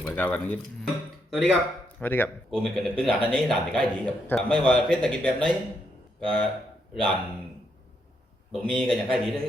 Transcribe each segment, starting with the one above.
ถูกไปก้าวกันนิดสวัสดีครับสวัสดีครับ กูมีกันตึ้งร้านอันนี้ร้านที่ขายดีครับครับ ไม่ว่าเพชรตะกินแบบไหนก็ร้านตรงนี้ก็ยังขายดีเลย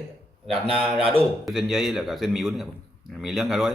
ร้านนาราโดเส้นใยแล้วก็เส้นหมีวุ้นครับผมมีเรื่องกันร้อย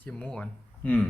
ชิมหมูก่อน อืม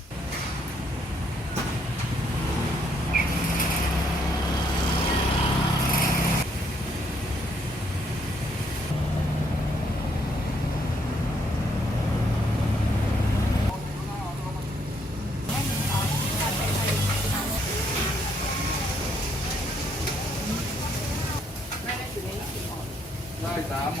ได้สามโม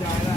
นี่ดี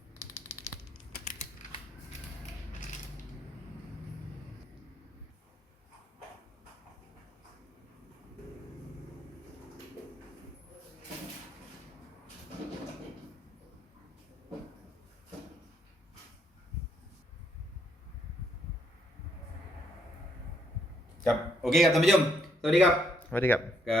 ครับโอเคครับท่านผู้ชมสวัสดีครับสวัสดีครับ ก็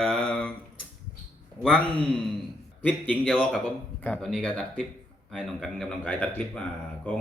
ว่างคลิปจริงจะออกครับผมครับ ตอนนี้ก็ตัดคลิปไอ้น้องกันกับน้องกายตัดคลิปมาของ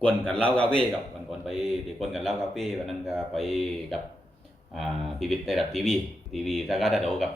กวนกันเล่าคาเฟ่ครับวันก่อนไปที่กวนกันเล่าคาเฟ่วันนั้นก็ไปกับอ่าพีวิทย์ไทยรัฐทีวีทีวีสาขาตะโดกับ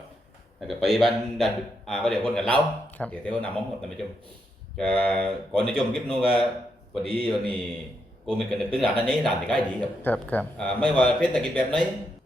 แล้วก็ไปบ้านดันอ่าก็เดี๋ยวคนกันเล่าครับ เดี๋ยวเที่ยวน้ำมองหมดท่านผู้ชมก็ก่อนในชมคลิปนู้นก็พอดีวันนี้ กูมีกันตึ้งร้านอันนี้ร้านที่ขายดีครับครับครับอ่าไม่ว่าเพชรตะกินแบบไหน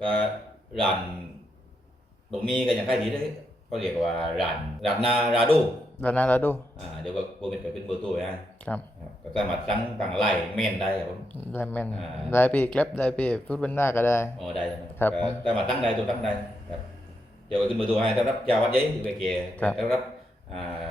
ก็ร้านตรงนี้ก็ยังใกล้ดีเลยเขาเรียกว่าร้านร้านนาราดูด้านหน้าแล้วดูอ่าเดี๋ยวก็โปรเมทไปเป็นเบอร์ตัวไว้ให้ครับครับก็สามารถสั่งต่างไล่เมนได้ครับผมได้แม่นอ่าได้ปีแกล็บได้ปีฟุตบันด้าก็ได้อ๋อได้ใช่ไหมครับก็สามารถตั้งได้ตัวตั้งได้ครับเดี๋ยวก็ขึ้นเบอร์ตัวให้สำหรับยาวัดยัยอยู่ไปเกยครับสำหรับอ่า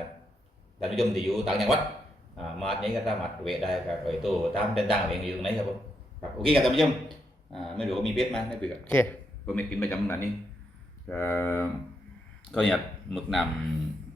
ท่านผู้ชมที่อยู่ต่างจังหวัดอ่า มาดนี้ก็สามารถเวะได้ครับไอ้ตัวตามเดินทางเองอยู่ตรงไหนครับผมครับโอเคครับท่านผู้ชมอ่าไม่รู้ว่ามีเพชรไหมไม่เปิดโอเคก็ไม่กินประจำร้านนี้ก็ก็อยากหมึกน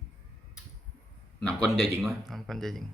ำนำก้นใจจริงวะทำกันจะยิง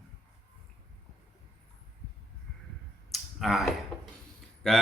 อายก็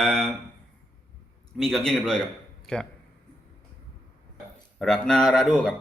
มีกันเยี่ยงเรียบร้อยครับครับรัดหนาราดูครับ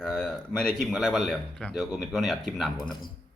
ก็ไม่ได้ชิมกันหลายวันแล้วครับเดี๋ยวกูมิดก็เนี่ยชิมน้ำก่อนนะผมอ่า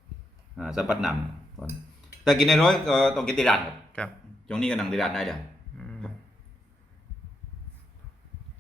สัมผัสน้ำก่อนแต่กินในร้อยก็ต้องกินที่ร้านครับครับช่วงนี้ก็นั่งที่ร้านได้เดี๋ยวอืม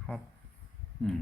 หอมอืม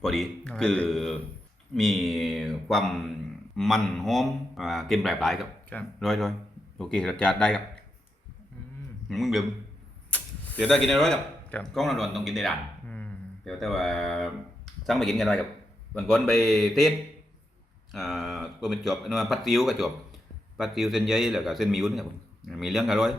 พอดีน้อยคือมีความมันหอมอ่าเค็มปลายๆครับครับร้อยร้อยโอเครสชาติได้ครับอืมมึงดื่มเดี๋ยวได้กินในร้อยครับครับกล้องนอนต้องกินในร้านอืมเดี๋ยวแต่ว่าสั่งไปกินกันได้ครับวันก่อนไปเทศ อ่าก็เป็นจบอันนั้นปัดติวก็จบปัดติวเส้นใยแล้วก็เส้นหมีวุ้นครับผมมีเรื่องกันร้อย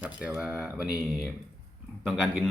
ครับแต่ว่าวันนี้ต้องการกิน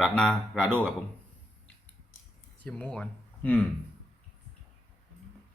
ราดหน้าราโดครับผมชิมหมูก่อนอืม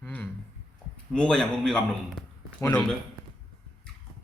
อืมหมูก็ยังคงมีความหนุ่มหมูหนุ่มด้วย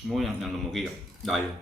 หมูยังยังหนุ่มเมื่อกี้ครับได้อยู่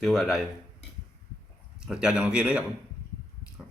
ถือว่าได้รสชาติอย่างเมื่อกี้เลยครับผมครับ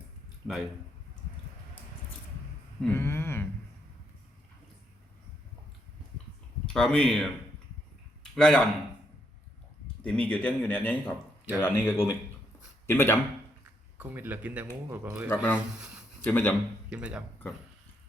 ได้อยู่อือืม ม ก็มีรายการที่มีจุดเด่นอยู่ในนี้ครับรายการนี้ก็กูมีกินประจกูมิดเหลือกินแต่หมูกับเว้ยำครับพี่น้องกินประจกินประจครับ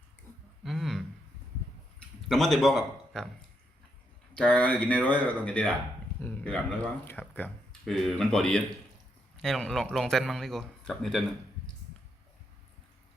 ำอืมำแต่มันติดบอกครับครับจะกินในร้อยก็ต้องกินในร้านอืมในร้านร้อยว่าครับครับคือมันพอดีอะให้ลองลองลองเส้นมั้งดิกูครับนี่เต้นนะ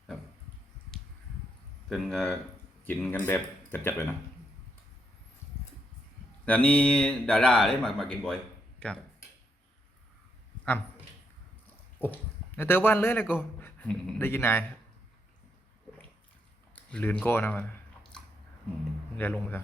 ครับเต้นก็กินกันแบบจัดๆเลยนะ แต่นี่ดาราได้มามากินบ่อยครับอ่ำโอ้ในเตอร์วันเลยเลยกูได้กินนายลืนโก้นะมันอืมเดี๋ยวลงไปซะ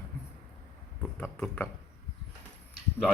ปรับปรับปรับปรับได้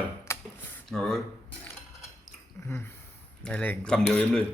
เอาเลยได้แรงคำเดียวเองเลย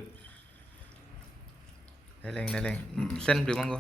ได้แรงได้แรงอืมเส้นหรือมั้งกู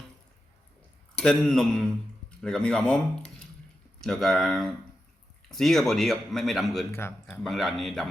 เส้นนมแล้วก็มีความหอมแล้วก็ สีก็พอดีครับไม่ไม่ดำเกินครับครับ บางร้านนี่ด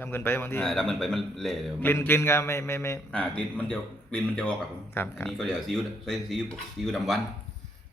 ดำเกินไปบางำทีอ่าดำเกินไปมันเละเดี๋ยวกลิ่นกลิ่นก็ไม่ไม่ไม่ อ่ากลิ่นมันจะกลิ่นมันจะออกครับผมครับอันนี้ก็เรียกซีอิ๊วใส่ซีอิ๊วซีอิ๊วดำหวาน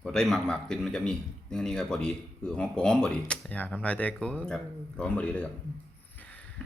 พอได้หมักหมักกลิ่นมันจะมีนี่อันนี้ก็พอดีคือหอมหอมพอดีอย่าทำลายแต่กูครับหอมพอดีเลยครับ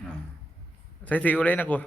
อ่าใส่ซิวเลยนะกู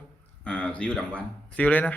อ่าซีอิ๊วดำหวานซิวเลยนะ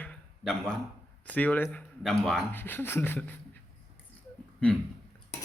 ดำหวานซิวเลย ดำหวานอืม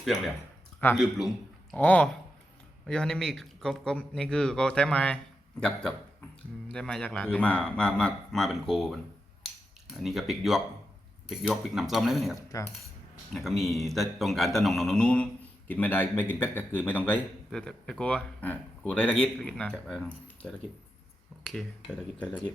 เปรี้ยวเดียวอะ ลืบหลุงอ๋อ ย้อนนี่มีก็ก็นี่คือก็แท้มากับกับอืมได้มาจากร้านคือมามามามาเป็นโคมันอันนี้ก็ปิกยวกปิกยวกปิกน้ำส้มได้ไหมครับครับเนี่ยก็มีถ้าต้องการถ้าหนองหนองนุ่มกินไม่ได้ไม่กินเป็ดก็คือไม่ต้องได้เดี๋ยวเดี๋ยวเดี๋ยวกูว่าอ่ากูได้ตะกิดตะกิดนะ ครับเออได้ตะกิดโอเคได้ตะกิดได้ตะกิด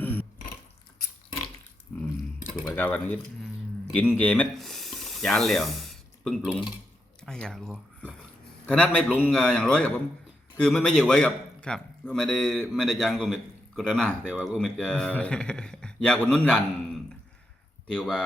อืมถูกไปก้าวกันตะกิดอืมกินเกเม็ดจานแล้วเพิ่งปรุงไอ้ยากู ขนาดไม่ปรุงก็อย่างร้อยครับผมคือไม่ไม่เยอะไว้ครับครับ ก็ไม่ได้ไม่ได้จ้างกูมิดกุตนาแต่ว่ากูมิดจะอยากอุดหนุนร้านที่ว่า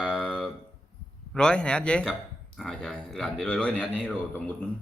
ร้อยไหนอัดเย้กับอ่าใช่ร้านที่ร้อยๆเนี่ยนี้เราต้องอุดหนุน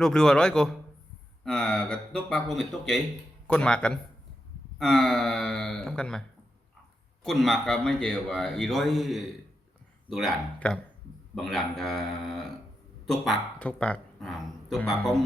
รูปเรือว่าร้อยกูอ่าก็ตกปลากูมิดตกใจก้นหมากกันอ่าทำกันมาคนมากก็ไม่เจอว่าอีร้อยตัวร้านครับบางร้านก็ ตกปากทุกปาก อ่าตกปากของ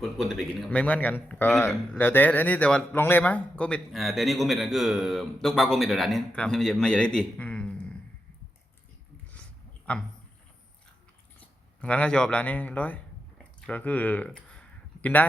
คนคนจะไปกินครับ ไม่เหมือนกัน ก็ไม่เหมือนกัน แล้วแต่อันนี้แต่ว่าลองเล่นไหมกูมิด อ่าแต่นี่กูมิดก็คือตกปลากูมิดตัวร้านนี้ครับ ไม่ใช่ไม่ใช่ได้ตีอืมอ่ำงั้นก็ชอบร้านนี้ร้อยก็คือ กินได้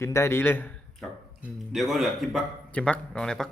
กินได้ดีเลยครับอืมเดี๋ยวก็เหลือชิมปักจิมปักลองเลยปัก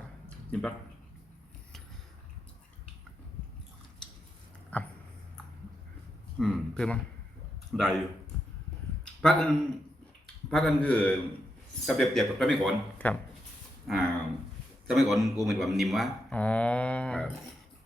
ชิมปักอะอืม เพื่อมั้ง ได้อยู่พักกันพักกันคือถ้าเปรียบเทียบกับไม่ก่อนครับ อ่าสมัยก่อนกูเป็นแบบนิ่มวะอ๋อ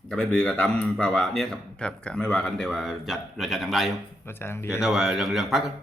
ก็ไปดูกับตามภาวะเนี่ยครับครับครับไม่ว่ากันแต่ว่าจัดเราจัดอย่างไรครับรสชาติยังดีแต่ถ้าว่าเรื่องเรื่องพักอะ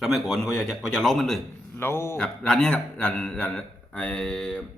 สมัยก่อนเขาจะเขาจะล้อมมันเลยแล้วครับร้านเนี้ยครับร้านร้านไอ้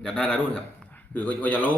อยากได้ร้านรุ่นครับ คือเขาเขาจะล้อ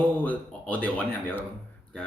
เอาเดี๋ยวอ่อนอย่างเดียวครับจะ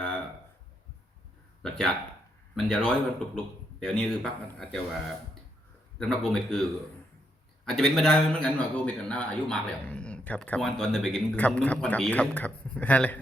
รสชาติมันจะร้อยมันกรุบๆ แต่อันนี้คือพักอาจจะว่าสำหรับโกเมดคือ อาจจะเป็นไม่ได้เหมือนกันว่าโกเมดกันน่าอายุมากแล้วอืมครับครับเมื่อวานตอนเดินไปกินคือครับนุ่ครับมพันครับปีคเลรับยครับนั่นเลย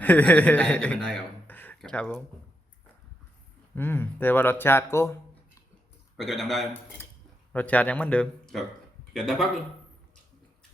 ได้จะเป็นได้ครับครับผมอืมแต่ว่ารสชาติก็ก็จะจำได้ รสชาติยังเหมือนเดิมครับจะได้พักอยู่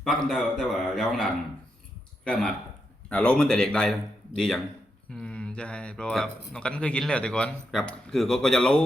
พักกันได้แต่ว่าย้อนหลังก็มาอ่าล้มมันแต่เด็กได้ดีอย่างอืมใช่เพราะว่าครับน้องกันเคยกินแล้วแต่ก่อนครับ คือก็ก็จะรู้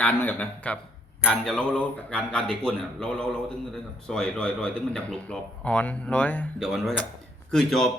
การมันกับนะครับ การจะรู้รู้การการตีก้นอะรู้รู้รู้ถึงถึงซอยรอยรอยถึงมันจะปลุกรอบอ่อนร้อยเดี๋ยวมันไว้ครับ คือจบ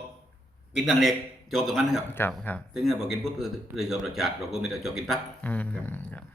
กินดังเด็กจบตรงนั้นนะครับ ครับครับถึงพอกินปุ๊บคือเลยจบรสชาติเราก็ไม่ได้จบกินปั๊บอืมครับครับ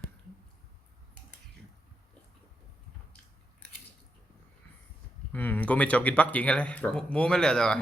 อืมกูไม่ชอบกินปักจริงกันเลยหมูหมูไม่เหลือแต่ว่า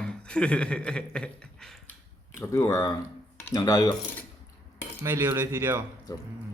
ก็คือว่าอย่างใดอยู่ไม่เร็วเลยทีเดียวครับอืม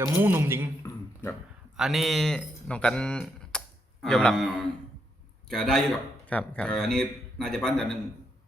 แต่หมูหนุ่มจริงครับอันนี้น้องกันยอมรับก็ได้อยู่ครับครับครับเอ่ออันนี้น่าจะพันกันนึง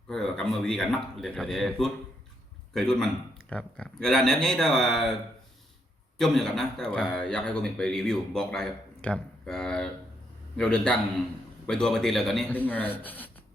ก็กำมือวิธีการมักเลยก็จะพูดเคยพูดมัน ครับครับเวลาเนี้ยนี้ถ้าว่าจมอยู่กับนะถ้าว่าครับอยากให้คุณมิตไปรีวิวบอกได้ครับครับ ก็เราเดินทางไปตัวปฏิแล้วตอนนี้ถึงว่า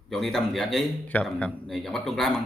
อย่างนี้ทำเดือดยัยครับทำครับในจังหวัดตรงกลางมั้ง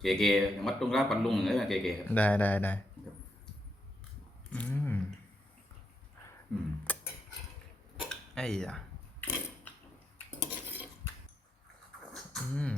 เกเกจังหวัดตรงกลางปันลุงอะไรแบบเกเกครับได้ได้ได้ครับอืมอืม ไอ้ยะอืม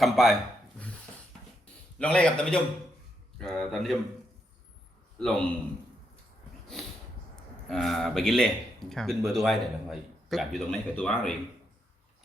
คำไป ลองเล่นกับท่านผู้ชมเอ่อท่านผู้ชมลงอ่าไปกินเลยครับขึ้นเบอร์ตัวไว้เดี๋ยวไปกลับอยู่ตรงไหนไปตัวอะไรเอง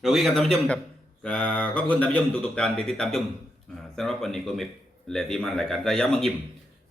เราวิ่งกับท่านผู้ชมครับก็ขอบคุณท่านผู้ชมทุกๆการที่ติดตามชมอ่าสำหรับวันนี้ก็มีและที่มารายการระยะมังยิม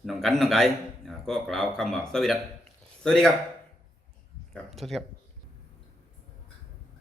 น้องกันน้องไก่อ่าก็กล่าวคำว่าสวัสดีครับส วัสดีครับสวัสดีครับ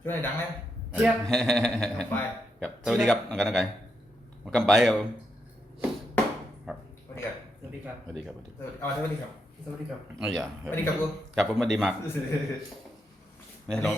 ช่วยหน่อยดังไหมเทียบไป ครับสวัสดีครับน้องกันน้องไก่มาคำไปครับผมสวัสดีครับสวัสดีครับสวัสดีครับสวัสดีสวัสดีอ๋อสวัสดีครับสวัสดีครับอ๋ออย่าสวัสดีครับกูครับผมมาดีมากไม่ลอง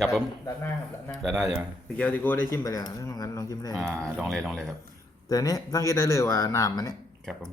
ครับผมด้านหน้าครับด้านหน้าจะได้ใช่ไหมตะเกียวที่กูได้ชิมไปแล้วเรื่องของกันลองชิมเลยอ่าลองเลยลองเลยครับแต่อันนี้สังเกตได้เลยว่าน้ำมันเนี่ยครับผม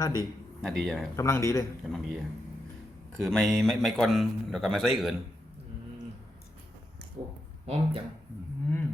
น่าดีน่าดีใช่ไหมครับกำลังดีเลยกำลังดีครับ คือไม่ไม่ไม่ก้อนแล้วก็ไม่ใส่เกินโอ้หอมจังอืม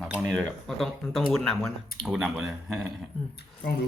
มาพวกนี้เลยครับมันต้องมันต้องวุ้นหนำกันนะ กูนำก่อนเลย ต้องดู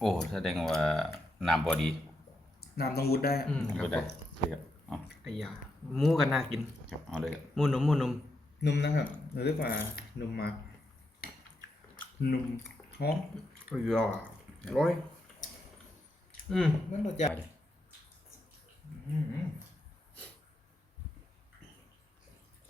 โอ้แสดงว่าน้ำพอดีน้ำต้องวุดได้อืมก็ได้ใช่ครับเอาไอ้ยาหมูกันน่ากินครับเอาเลยครับหมูหนุ่มหมูหนุ่มนุ่มนะครับหรือเรียกว่านุ่มมากนุ่มหอมอร่อยร้อยอืมมันรสจัด อืม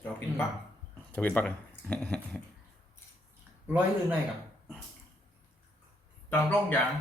ชอบกินปักจะกินปักเลยร้อยเลยในกับตามร่องยาง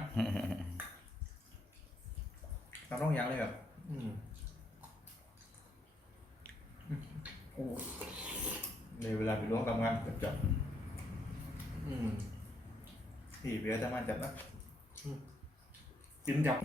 ตามร่องยางเลยครับอืมโอ้ในเวลาไปร่วงทำงานจัดอืมที่เบียร์ทำงานจัดนะกินจับ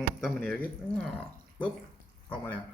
ต้องต้องมันเดี๋ยวกิ๊บอ้อปุ๊บออกมาแล้ว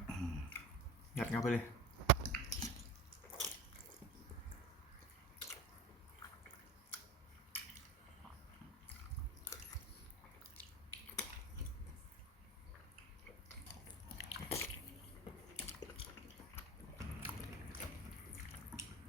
หยัดเข้าไปเลย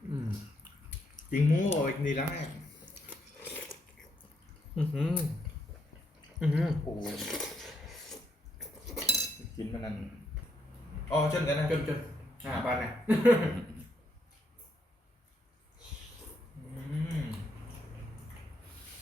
อืมจริงมูอีกนี่แล้วไงอือหืออือหือโอ้ กินมันนั่นอ๋อชนกันนะจนจนห้าบาทนะอืม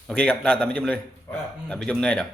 โอเคครับลาตามไปชมเลยครับตามไปชมเหนื่อยเดี๋ยว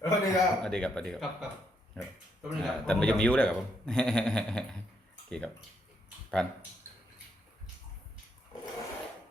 เออดีครับสวัสดีครับสวัสดีครับครับครับครับสวัสดีครับตามไปชมยิ้วเลยครับผมโอเคครับปาน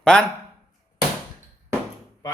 ปานไป